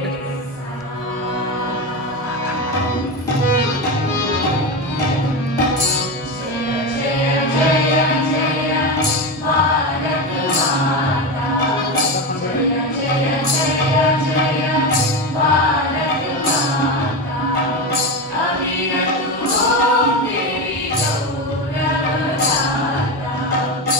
Lord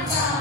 감사합니다.